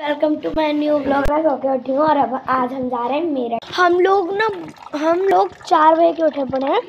Welcome to my new blog मैं सो उठी हूँ और अब आज हम जा रहे हैं मेरठ। हम लोग ना, हम लोग चार बजे के उठे पड़े हैं,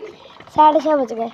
साढ़े छः बज गए।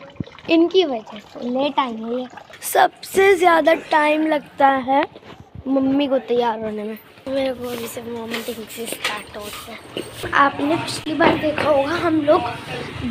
इनकी वजह से लेट आई है ये। सबसे ज़्यादा टाइम लगता है मम्मी को तैयार होने में। मेरे को अभी से मोमेंटिंग से स्टार्ट होते हैं। आपने पिछली बार देखा होगा, हम लोग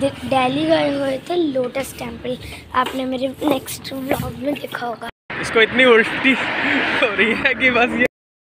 दिल्ली गए हुए थे लोटस टेंपल आपने मेरे नेक्स्ट ब्लॉग में देखा होगा। इसको इतनी उल्टी हो रही है कि बस ये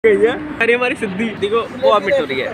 अरे हमारी सिद्धि देखो वो मिट हो रही है।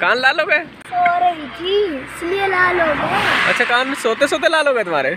कान लाल हो गए? सो इसलिए लाल हो गए। अच्छा कान सोते सोते लाल हो गए तुम्हारे?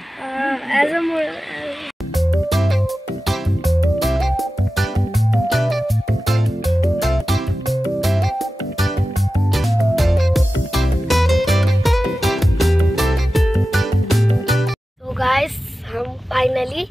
तो गाइस हम फाइनली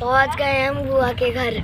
पहुँच गए हम बुआ के घर।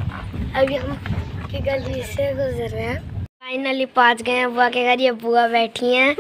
अभी हम की गली से गुजर रहे हैं। फाइनली पहुँच गए हैं बुआ के घर ये बुआ बैठी हैं।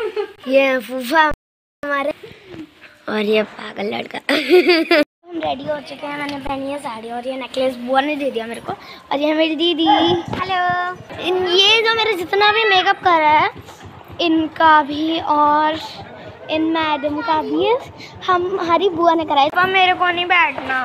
ये फूफा हमारे। और ये पागल लड़का। हम रेडी हो चुके हैं, मैंने पहनी है साड़ी और ये नेकलेस बुआ ने दे दिया मेरे को। और ये मेरी दीदी। हेलो ये जो मेरे जितना भी मेकअप कर रहा है इनका भी और इन मैडम का भी है। हम हमारी बुआ ने कराया तो मेरे को नहीं बैठना।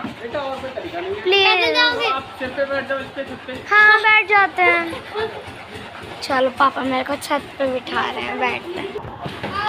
प्लीज़ हाँ बैठ जाते हैं। चलो पापा मेरे को छत पे बिठा रहे हैं बैठते हैं।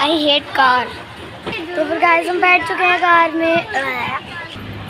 आई हेट कार तो फिर गाइस हम बैठ चुके हैं कार में।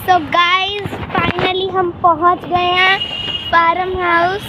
तो गाइस फाइनली हम पहुँच गए हैं फार्म हाउस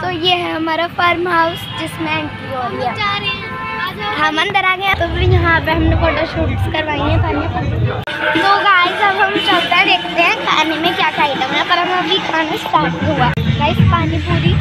तो ये है हमारा फार्म हाउस जिसमें एंट्री हो रही है हम अंदर आ गए तो फिर यहाँ पे हमने फ़ोटो शूट्स करवाई है खाने पर तो गाइस अब हम चलते हैं, देखते हैं खाने में क्या क्या आइटम है, पर हम अभी खाना स्टार्ट हुआ। गाइस पानी पूरी।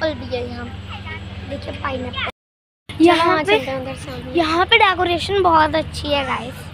पाइन भी है यहाँ। देखिए पाइन यहाँ पे यहाँ पे डेकोरेशन बहुत अच्छी है गाइस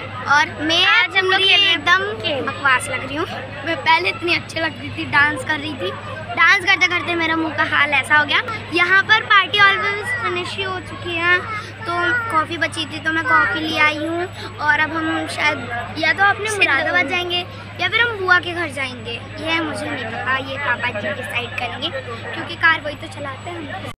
और मैं आज हम लोग एकदम बकवास लग रही हूँ। मैं पहले इतनी अच्छी लग रही थी डांस कर रही थी। डांस करते करते मेरा मुँह का हाल ऐसा हो गया। यहाँ पर पार्टी ऑलवेज फिनिश ही हो चुकी है तो कॉफ़ी बची थी तो मैं कॉफ़ी ले आई हूँ। और अब हम शायद या तो अपने मुरादाबाद जाएँगे या फिर हम बुआ के घर जाएँगे। ये मुझे नहीं पता ये पापा जी डिसाइड करेंगे क्योंकि कार वही तो चलाते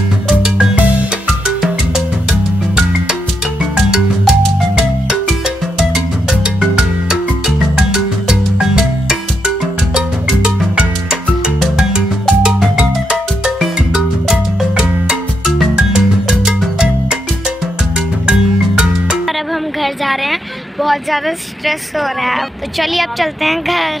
घर जा रहे हैं। बहुत ज़्यादा स्ट्रेस हो रहा है। तो चलिए अब चलते हैं घर।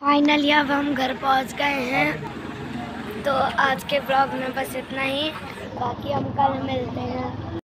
फाइनली अब हम घर पहुँच गए हैं। तो आज के ब्लॉग में बस इतना ही। बाकी हम कल मिलते हैं।